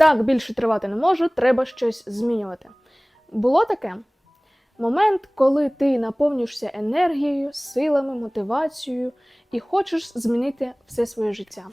Так більше тривати не може, треба щось змінювати. Було таке? Момент, коли ти наповнюєшся енергією, силами, мотивацією і хочеш змінити все своє життя.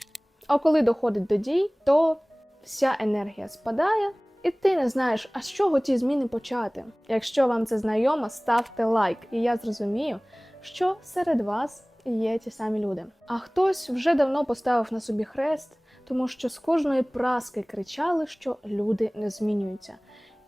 А коли доходить до дій, то вся енергія спадає, і ти не знаєш, а з чого ті зміни почати. Якщо вам це знайомо, ставте лайк, і я зрозумію, що серед вас є ті самі люди. А хтось вже давно поставив на собі хрест, тому що з кожної праски кричали, що люди не змінюються,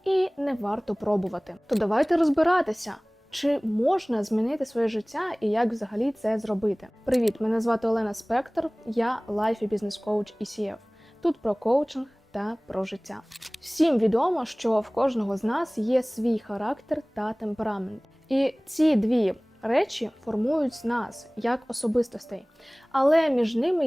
і не варто пробувати. То давайте розбиратися. Чи можна змінити своє життя і як взагалі це зробити? Привіт, мене звати Олена Спектр, я лайф і бізнес коуч ECF. Тут про коучинг та про життя. Всім відомо, що в кожного з нас є свій характер та темперамент. І ці дві речі формують нас як особистостей, але між ними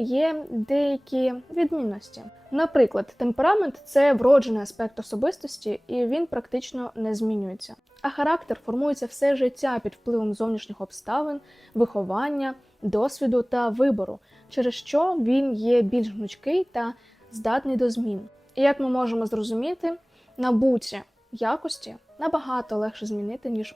є деякі відмінності. Наприклад, темперамент це вроджений аспект особистості, і він практично не змінюється. А характер формується все життя під впливом зовнішніх обставин, виховання, досвіду та вибору, через що він є більш гнучкий та здатний до змін. І як ми можемо зрозуміти, набуті якості набагато легше змінити, ніж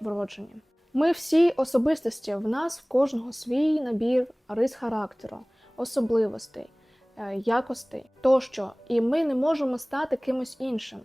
вроджені. Ми всі особистості, в нас в кожного свій набір рис характеру, особливостей, е, якостей тощо. І ми не можемо стати кимось іншим.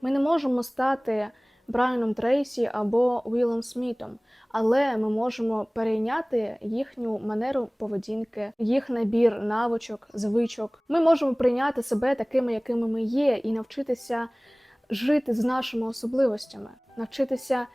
Ми не можемо стати Брайаном Трейсі або Уілом Смітом, але ми можемо перейняти їхню манеру поведінки, їх набір навичок, звичок. Ми можемо прийняти себе такими, якими ми є, і навчитися жити з нашими особливостями, навчитися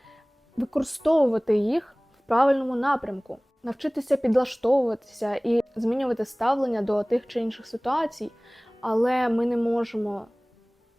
використовувати їх в правильному напрямку, навчитися підлаштовуватися і змінювати ставлення до тих чи інших ситуацій, але ми не можемо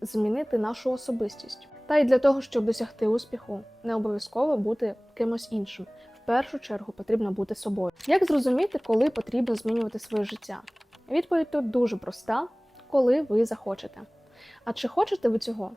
змінити нашу особистість. Та й для того, щоб досягти успіху, не обов'язково бути кимось іншим. В першу чергу потрібно бути собою. Як зрозуміти, коли потрібно змінювати своє життя? Відповідь тут дуже проста: коли ви захочете. А чи хочете ви цього?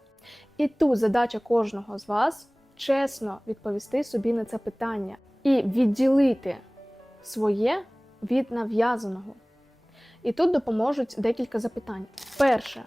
І тут задача кожного з вас чесно відповісти собі на це питання і відділити своє від нав'язаного. І тут допоможуть декілька запитань. Перше,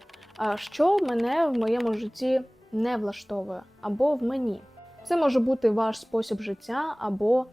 що мене в моєму житті не влаштовує або в мені? Це може бути ваш спосіб життя, або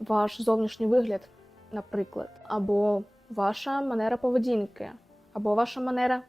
ваш зовнішній вигляд, наприклад, або ваша манера поведінки, або ваша манера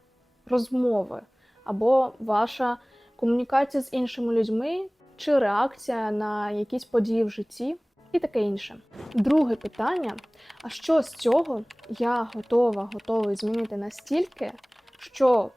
розмови, або ваша комунікація з іншими людьми, чи реакція на якісь події в житті, і таке інше. Друге питання: а що з цього я готова, готовий змінити настільки, що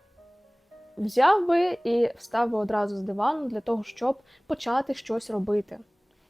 взяв би і встав би одразу з дивану для того, щоб почати щось робити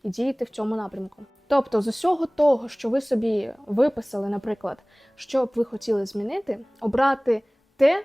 і діяти в цьому напрямку. Тобто, з усього того, що ви собі виписали, наприклад, що б ви хотіли змінити, обрати те,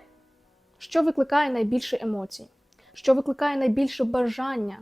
що викликає найбільше емоцій, що викликає найбільше бажання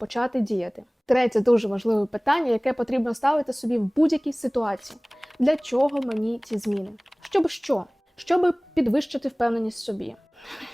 почати діяти. Третє дуже важливе питання, яке потрібно ставити собі в будь-якій ситуації. Для чого мені ці зміни? Щоб що? Щоб підвищити впевненість в собі,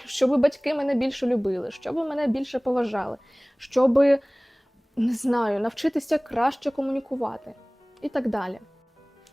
щоб батьки мене більше любили, щоб мене більше поважали, щоб, не знаю, навчитися краще комунікувати і так далі.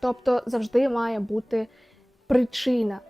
Тобто завжди має бути причина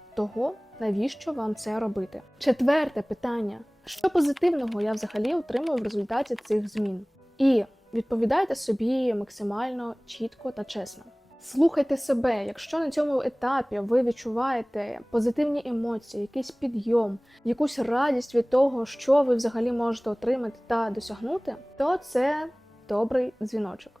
того, навіщо вам це робити. Четверте питання: що позитивного я взагалі отримую в результаті цих змін? І відповідайте собі максимально чітко та чесно. Слухайте себе, якщо на цьому етапі ви відчуваєте позитивні емоції, якийсь підйом, якусь радість від того, що ви взагалі можете отримати та досягнути, то це добрий дзвіночок,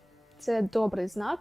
це добрий знак,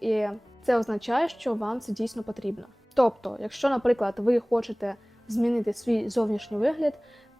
і це означає, що вам це дійсно потрібно. Тобто, якщо, наприклад, ви хочете змінити свій зовнішній вигляд,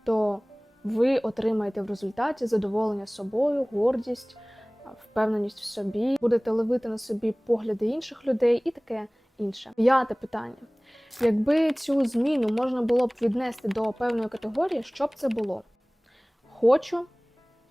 то ви отримаєте в результаті задоволення собою, гордість, впевненість в собі, будете ловити на собі погляди інших людей і таке інше. П'яте питання: якби цю зміну можна було б віднести до певної категорії, що б це було? Хочу,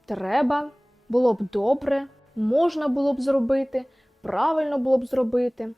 треба, було б добре, можна було б зробити, правильно було б зробити.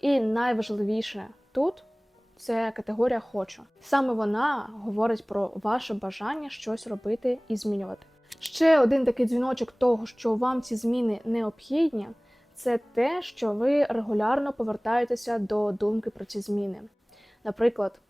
І найважливіше тут це категорія хочу. Саме вона говорить про ваше бажання щось робити і змінювати. Ще один такий дзвіночок того, що вам ці зміни необхідні, це те, що ви регулярно повертаєтеся до думки про ці зміни. Наприклад,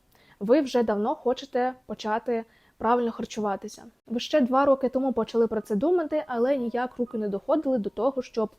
ви вже давно хочете почати правильно харчуватися. Ви ще два роки тому почали про це думати, але ніяк руки не доходили до того, щоб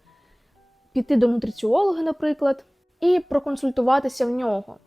піти до нутриціолога, наприклад, і проконсультуватися в нього,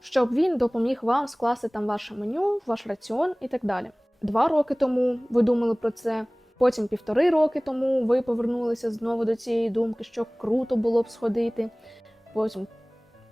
щоб він допоміг вам скласти там ваше меню, ваш раціон і так далі. Два роки тому ви думали про це. Потім півтори роки тому ви повернулися знову до цієї думки, що круто було б сходити. Потім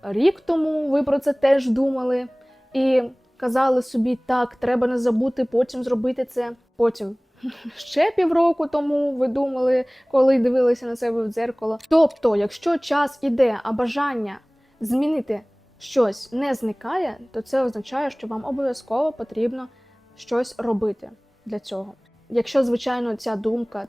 рік тому ви про це теж думали і казали собі, так, треба не забути потім зробити це. Потім ще півроку тому ви думали, коли дивилися на себе в дзеркало. Тобто, якщо час іде, а бажання змінити щось не зникає, то це означає, що вам обов'язково потрібно щось робити для цього. Якщо, звичайно, ця думка,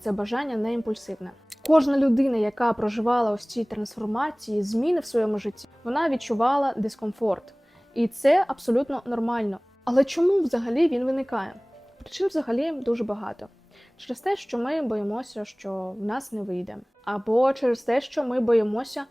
це бажання не імпульсивне. Кожна людина, яка проживала ось ці трансформації, зміни в своєму житті, вона відчувала дискомфорт. І це абсолютно нормально. Але чому взагалі він виникає? Причин взагалі дуже багато. Через те, що ми боїмося, що в нас не вийде, або через те, що ми боїмося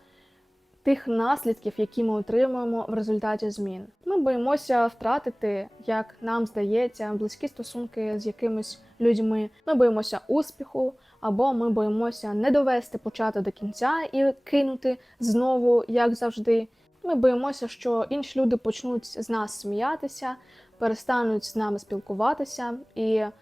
тих наслідків, які ми отримуємо в результаті змін. Ми боїмося втратити, як нам здається, близькі стосунки з якимись людьми. Ми боїмося успіху, або ми боїмося не довести почати до кінця і кинути знову, як завжди. Ми боїмося, що інші люди почнуть з нас сміятися, перестануть з нами спілкуватися і е,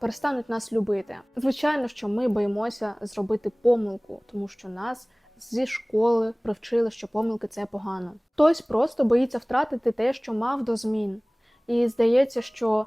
перестануть нас любити. Звичайно, що ми боїмося зробити помилку, тому що нас зі школи привчили, що помилки це погано. Хтось просто боїться втратити те, що мав до змін, і здається, що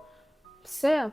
все,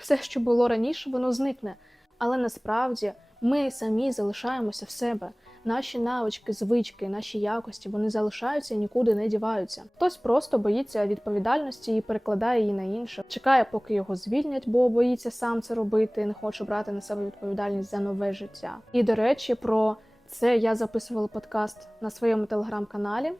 все, що було раніше, воно зникне. Але насправді ми самі залишаємося в себе. Наші навички, звички, наші якості вони залишаються і нікуди не діваються. Хтось просто боїться відповідальності і перекладає її на інше, чекає, поки його звільнять, бо боїться сам це робити, не хоче брати на себе відповідальність за нове життя. І до речі, про це я записувала подкаст на своєму телеграм-каналі.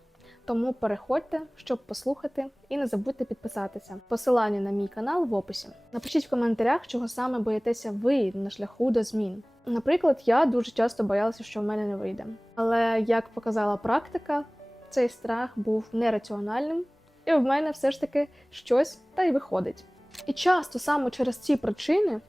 Тому переходьте, щоб послухати, і не забудьте підписатися. Посилання на мій канал в описі. Напишіть в коментарях, чого саме боїтеся ви на шляху до змін. Наприклад, я дуже часто боялася, що в мене не вийде. Але як показала практика, цей страх був нераціональним, і в мене все ж таки щось та й виходить. І часто саме через ці причини,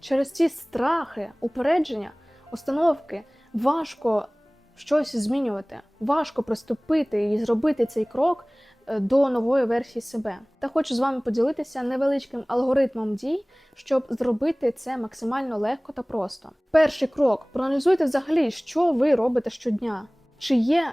через ці страхи, упередження, установки важко щось змінювати, важко приступити і зробити цей крок е, до нової версії себе. Та хочу з вами поділитися невеличким алгоритмом дій, щоб зробити це максимально легко та просто. Перший крок: проаналізуйте взагалі, що ви робите щодня. Чи є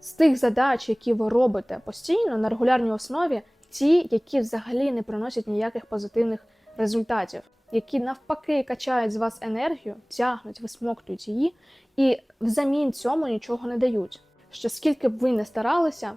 з тих задач, які ви робите постійно на регулярній основі, ті, які взагалі не приносять ніяких позитивних результатів, які навпаки качають з вас енергію, тягнуть, висмоктують її, і взамін цьому нічого не дають. Що скільки б ви не старалися,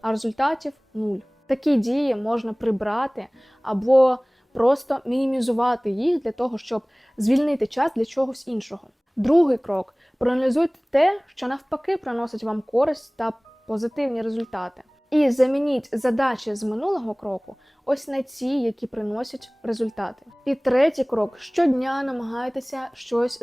а результатів нуль. Такі дії можна прибрати або просто мінімізувати їх для того, щоб звільнити час для чогось іншого. Другий крок проаналізуйте те, що навпаки приносить вам користь та позитивні результати. І замініть задачі з минулого кроку ось на ті, які приносять результати. І третій крок: щодня намагайтеся щось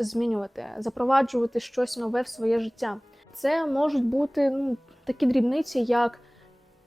змінювати, запроваджувати щось нове в своє життя. Це можуть бути ну, такі дрібниці, як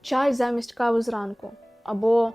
чай замість кави зранку, або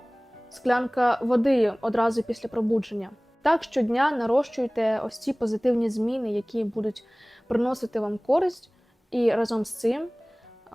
склянка води одразу після пробудження. Так щодня нарощуйте ось ці позитивні зміни, які будуть приносити вам користь, і разом з цим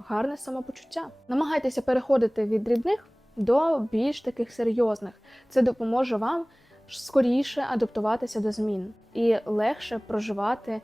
гарне самопочуття. Намагайтеся переходити від дрібних до більш таких серйозних. Це допоможе вам скоріше адаптуватися до змін і легше проживати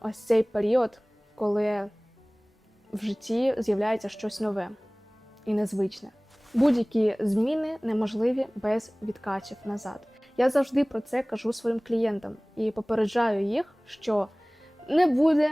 ось цей період, коли в житті з'являється щось нове і незвичне. Будь-які зміни неможливі без відкачів назад. Я завжди про це кажу своїм клієнтам і попереджаю їх, що не буде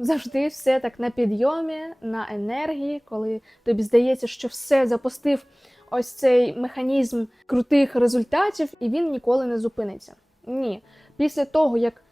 завжди все так на підйомі, на енергії, коли тобі здається, що все запустив ось цей механізм крутих результатів, і він ніколи не зупиниться. Ні. Після того, як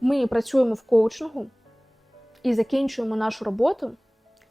ми працюємо в коучингу і закінчуємо нашу роботу,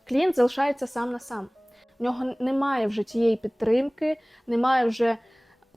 клієнт залишається сам на сам. В нього немає вже тієї підтримки, немає вже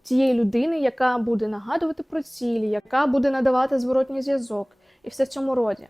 тієї людини, яка буде нагадувати про цілі, яка буде надавати зворотній зв'язок, і все в цьому роді.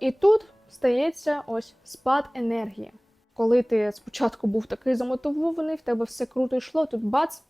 І тут стається ось спад енергії. коли ти спочатку був такий замотивований, в тебе все круто йшло, тут бац,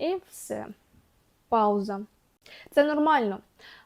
і все. Пауза. Це нормально,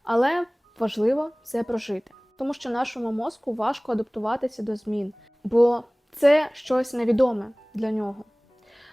але важливо це прожити, тому що нашому мозку важко адаптуватися до змін, бо це щось невідоме для нього.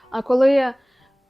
А коли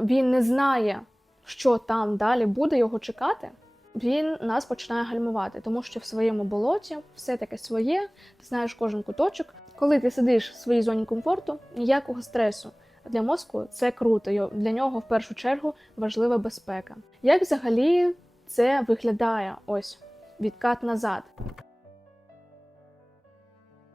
він не знає, що там далі буде його чекати, він нас починає гальмувати, тому що в своєму болоті все таке своє, ти знаєш кожен куточок. Коли ти сидиш в своїй зоні комфорту, ніякого стресу. Для мозку це круто. Для нього в першу чергу важлива безпека. Як взагалі це виглядає? Ось відкат назад.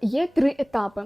Є три етапи.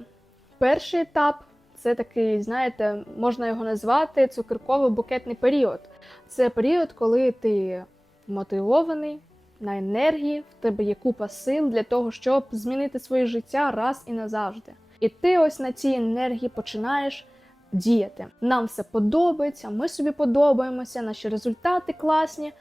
Перший етап це такий, знаєте, можна його назвати цукерково-букетний період. Це період, коли ти мотивований, на енергії, в тебе є купа сил для того, щоб змінити своє життя раз і назавжди. І ти ось на цій енергії починаєш діяти. Нам все подобається, ми собі подобаємося, наші результати класні.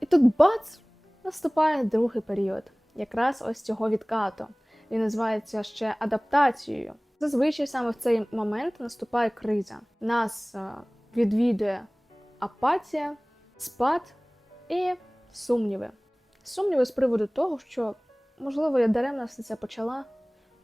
І тут бац! Наступає другий період, якраз ось цього відкату. Він називається ще адаптацією. Зазвичай саме в цей момент наступає криза. Нас е, відвідує апатія, спад і сумніви. Сумніви з приводу того, що, можливо, я даремно все це почала,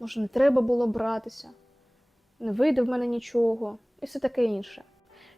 може, не треба було братися, не вийде в мене нічого, і все таке інше.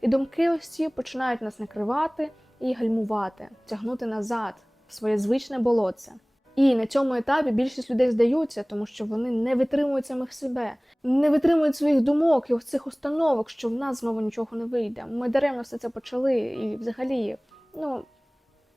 І думки ось ці починають нас накривати і гальмувати, тягнути назад в своє звичне болотце. І на цьому етапі більшість людей здаються, тому що вони не витримують самих себе, не витримують своїх думок і цих установок, що в нас знову нічого не вийде. Ми даремно все це почали, і взагалі, ну,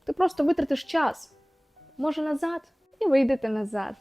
ти просто витратиш час. Може назад, і вийдете назад.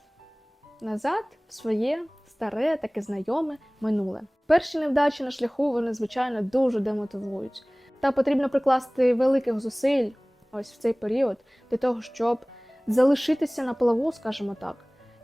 Назад в своє старе, таке знайоме минуле. Перші невдачі на шляху вони, звичайно, дуже демотивують. Та потрібно прикласти великих зусиль ось в цей період для того, щоб залишитися на плаву, скажімо так,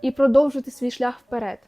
і продовжити свій шлях вперед.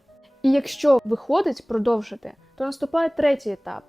І якщо виходить продовжити, то наступає третій етап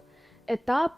етап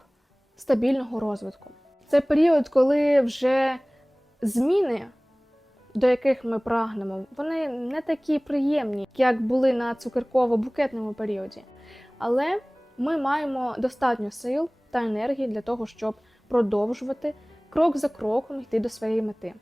стабільного розвитку. Це період, коли вже зміни, до яких ми прагнемо, вони не такі приємні, як були на цукерково-букетному періоді. Але ми маємо достатньо сил та енергії для того, щоб продовжувати крок за кроком йти до своєї мети.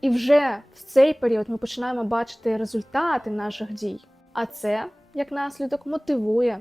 І вже в цей період ми починаємо бачити результати наших дій. А це, як наслідок, мотивує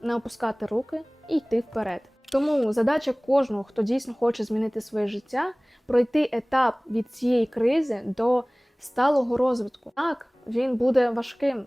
не опускати руки і йти вперед. Тому задача кожного, хто дійсно хоче змінити своє життя, пройти етап від цієї кризи до сталого розвитку. Так, він буде важким.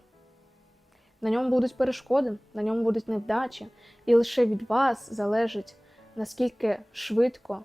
На ньому будуть перешкоди, на ньому будуть невдачі, і лише від вас залежить, наскільки швидко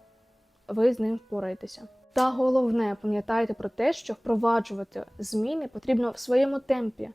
ви з ним впораєтеся. Та головне, пам'ятайте про те, що впроваджувати зміни потрібно в своєму темпі.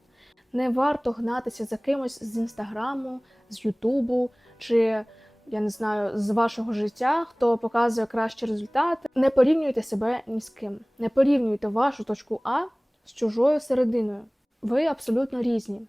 Не варто гнатися за кимось з інстаграму, з Ютубу чи я не знаю, з вашого життя, хто показує кращі результати. Не порівнюйте себе ні з ким. Не порівнюйте вашу точку А з чужою серединою. Ви абсолютно різні.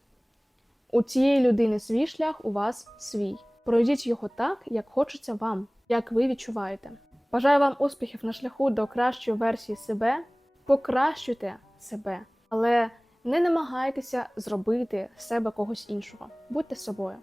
У цієї людини свій шлях, у вас свій. Пройдіть його так, як хочеться вам, як ви відчуваєте. Бажаю вам успіхів на шляху до кращої версії себе. Покращуйте себе, але не намагайтеся зробити з себе когось іншого. Будьте собою.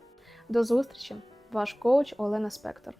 До зустрічі! Ваш коуч Олена Спектор.